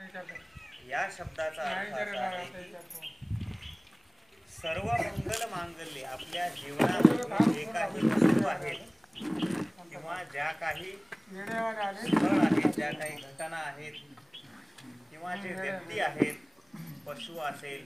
या शब्दाचा अर्थ असा आहे सर्व मंगल मांगल्ये आपल्या जीवनात जे काही वस्तू आहेत किंवा ज्या काही स्थळ आहेत ज्या काही घटना आहेत किंवा जे व्यक्ती आहेत पशु असेल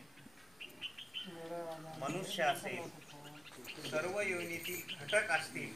मनुष्य असेल सर्व योनीतील घटक असतील.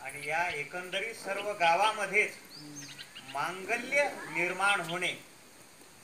आणि या एकंदरीत सर्व गावामध्येच मांगल्य निर्माण होणे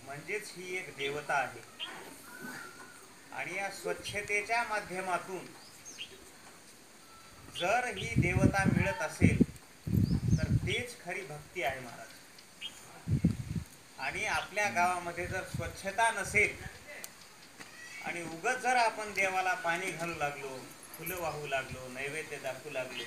म्हणजेच ही एक देवता आहे. आणि या स्वच्छतेच्या माध्यमातून जर ही देवता मिळत असेल तर तेच खरी भक्ती आहे महाराज. आणि आपल्या गावामध्ये जर स्वच्छता नसेल आणि उगत जर आपण देवाला पाणी घालू लागलो फुलं वाहू लागलो नैवेद्य दाखवू लागलो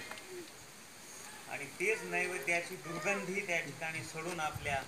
आणि तेच नैवेद्याची दुर्गंधी त्या ठिकाणी सोडून आपल्या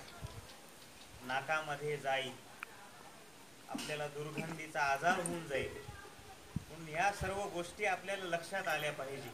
नाकामध्ये जाईल आपल्याला दुर्गंधीचा आजार होऊन जाईल. म्हणून ह्या सर्व गोष्टी आपल्याला लक्षात आल्या पाहिजे.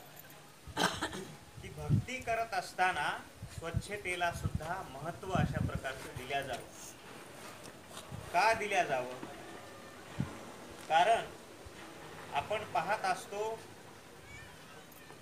की भक्ती करत असताना स्वच्छतेला सुद्धा महत्त्व अशा प्रकारचं दिल्या जावं. का दिल्या जावं? कारण आपण पाहत असतो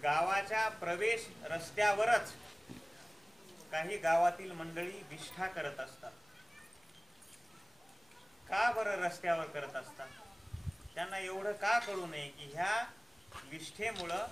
गावाच्या प्रवेश रस्त्यावरच काही गावातील मंडळी विष्ठा करत असतात. का बरं रस्त्यावर करत असतात? त्यांना एवढं का कळू नये की ह्या विष्ठेमुळं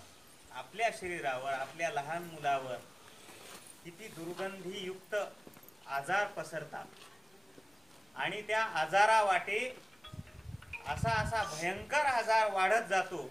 आपल्या शरीरावर आपल्या लहान मुलावर किती दुर्गंधीयुक्त आजार पसरतात? आणि त्या आजारावाटे असा असा भयंकर आजार वाढत जातो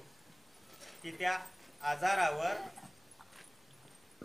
की त्या आजारावर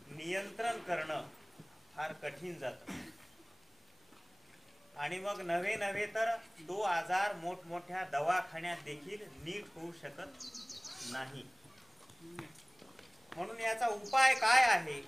नियंत्रण करणं फार कठीण जातं. आणि मग नव्हे नव्हे तर तो आजार मोठमोठ्या दवाखान्यात देखील नीट होऊ शकत नाही. म्हणून याचा उपाय काय आहे?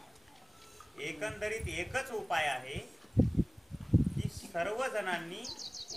एकंदरीत एकच उपाय आहे की सर्व जणांनी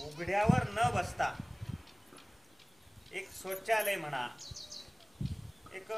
उघड्यावर न बसता एक शौचालय म्हणा एक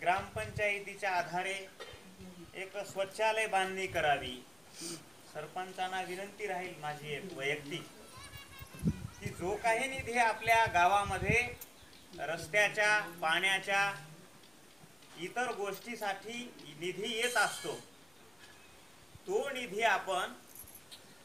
ग्रामपंचायतीच्या आधारे एक स्वच्छालय बांधणी करावी. सरपंचांना विनंती राहील माझी एक वैयक्तिक. की जो काही निधी आपल्या गावामध्ये रस्त्याच्या पाण्याच्या इतर गोष्टीसाठी निधी येत असतो तो निधी आपण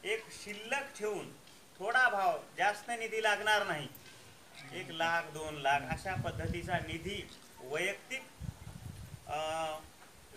एक शिल्लक ठेवून थोडा भाव जास्त निधी लागणार नाही. एक लाख दोन लाख अशा पद्धतीचा निधी वैयक्तिक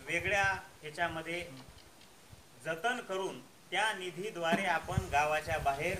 वेगळ्या ह्याच्यामध्ये जतन करून त्या निधीद्वारे आपण गावाच्या बाहेर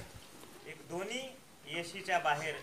एक दोन्ही येशीच्या बाहेर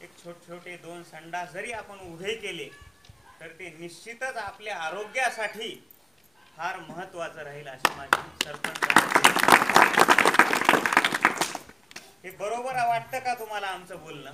एक छोट छोटे दोन संडास जरी आपण उभे केले तर ते निश्चितच आपल्या आरोग्यासाठी फार महत्वाचं राहील अशी माझी सरपंच हे बरोबर वाटतं का तुम्हाला आमचं बोलणं?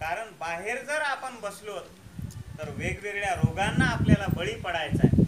कारण बाहेर जर आपण बसलो तर वेगवेगळ्या रोगांना आपल्याला बळी पडायचा आहे.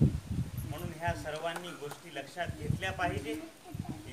म्हणून ह्या सर्वांनी गोष्टी लक्षात घेतल्या पाहिजे.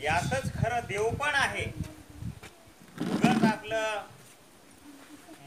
यातच खरं देव पण आहे. आपलं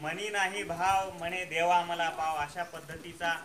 मनी नाही भाव म्हणे देवा मला पाव अशा पद्धतीचा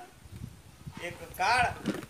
एक काळ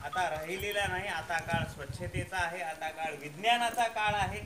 आता राहिलेला नाही. आता काळ स्वच्छतेचा आहे आता काळ विज्ञानाचा काळ आहे.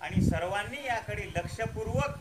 आणि सर्वांनी याकडे लक्षपूर्वक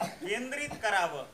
केंद्रित करावं.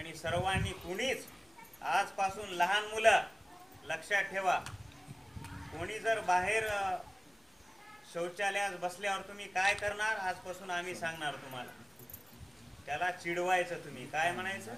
आणि सर्वांनी कुणीच आजपासून लहान मुलं लक्षात ठेवा. कोणी जर बाहेर शौचालयात बसल्यावर तुम्ही काय करणार? आजपासून आम्ही सांगणार तुम्हाला. त्याला चिडवायचं तुम्ही. काय म्हणायचं?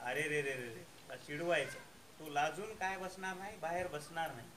अरे रे रे रे रे. चिडवायचं. तो लाजून काय बसणार नाही? बाहेर बसणार नाही.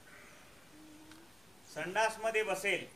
संडासमध्ये बसेल.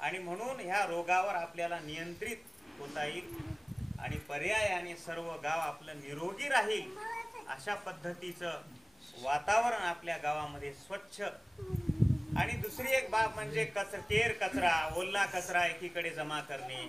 आणि म्हणून ह्या रोगावर आपल्याला नियंत्रित होता येईल. आणि पर्यायाने सर्व गाव आपलं निरोगी राहील अशा पद्धतीचं वातावरण आपल्या गावामध्ये स्वच्छ. आणि दुसरी एक बाब म्हणजे कच केर कचरा ओल्ला कचरा एकीकडे जमा करणे.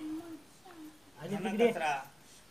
घन कचरा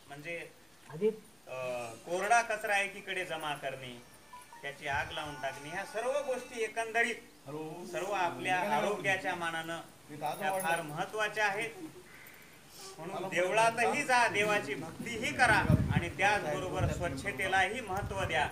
म्हणजे कोरडा कचरा एकीकडे जमा करणे त्याची आग लावून टाकणे ह्या सर्व गोष्टी एकंदरीत सर्व आपल्या आरोग्याच्या मानानं फार महत्त्वाच्या आहेत. म्हणून देवळातही जा देवाची भक्तीही करा आणि त्याचबरोबर स्वच्छतेलाही महत्त्व द्या.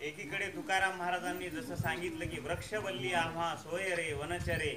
एकीकडे तुकाराम महाराजांनी जसं सांगितलं की वृक्षवल्ली आम्हा सोय रे वनचरे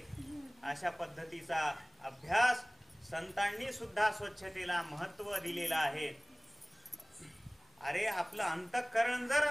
अशा पद्धतीचा अभ्यास संतांनी सुद्धा स्वच्छतेला महत्त्व दिलेलं आहे. अरे आपलं अंतःकरण जर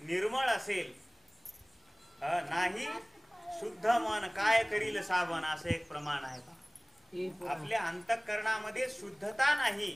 निर्मळ असेल नाही शुद्ध मन काय करील साबण असं एक प्रमाण आहे. आपल्या अंतःकरणामध्ये शुद्धता नाही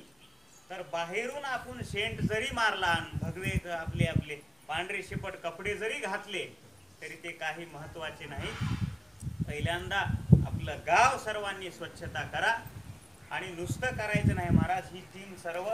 तर बाहेरून आपण शेंट जरी मारला भगवे आपले आपले पांढरे शिपट कपडे जरी घातले तरी ते काही महत्त्वाचे नाही. पहिल्यांदा आपलं गाव सर्वांनी स्वच्छता करा आणि नुसतं करायचं नाही महाराज ही टीम सर्व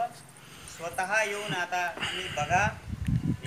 स्वतः येऊन आता तुम्ही बघा.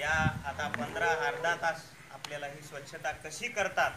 या आता पंधरा अर्धा तास आपल्याला ही स्वच्छता कशी करतात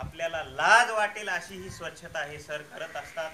आपल्याला लाज वाटेल अशी ही स्वच्छता हे सर करत असतात.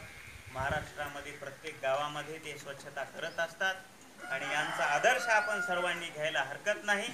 महाराष्ट्रामध्ये प्रत्येक गावामध्ये ते स्वच्छता करत असतात. आणि यांचा आदर्श आपण सर्वांनी घ्यायला हरकत नाही.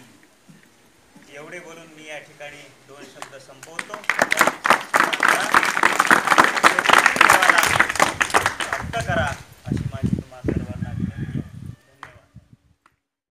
एवढे बोलून मी या ठिकाणी दोन शब्द संपवतो. करा.